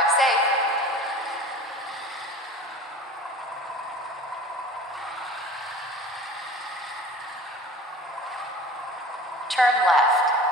Drive safe. Turn left.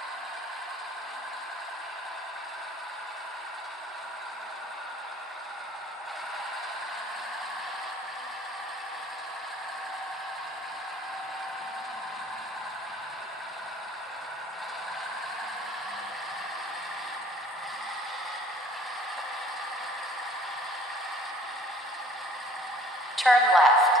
Turn left.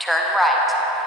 Turn right.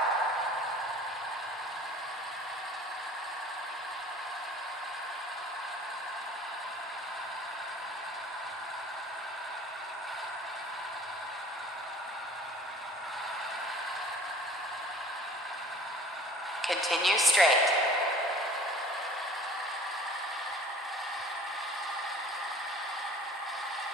Continue straight.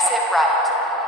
Exit right.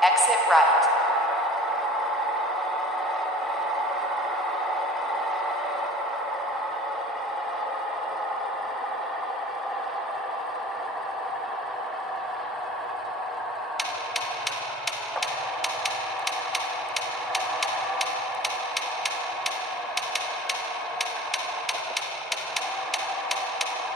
Exit right.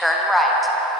Turn right.